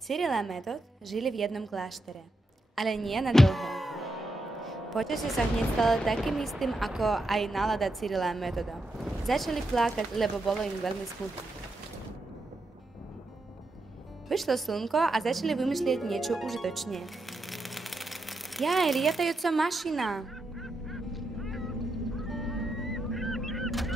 Cyril a Metod žili v jednom kláštore, ale nie na dlho. Počasie sa hneď stalo takým istým, ako aj nálada Cyrila a Metoda. Začali plakať, lebo bolo im veľmi smutno. Vyšlo slnko a začali vymyslieť niečo užitočné. Jaj, lietajúca mašina!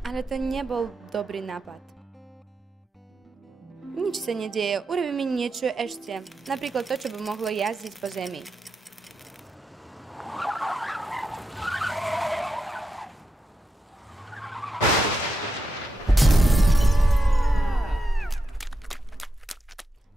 Ale to nebol dobrý nápad. Nič sa nedieje, urobíme niečo ešte. Napríklad to, čo by mohlo jazdiť po zemi.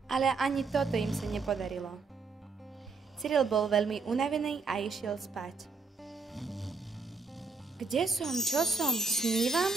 Ale ani toto im sa nepodarilo. Cyril bol veľmi unavený a išiel spať. Kde som? Čo som? Snívam?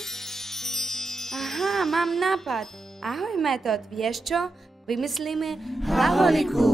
Aha, mám nápad. Ahoj, Metod, vieš čo? Vymyslíme hlaholiku.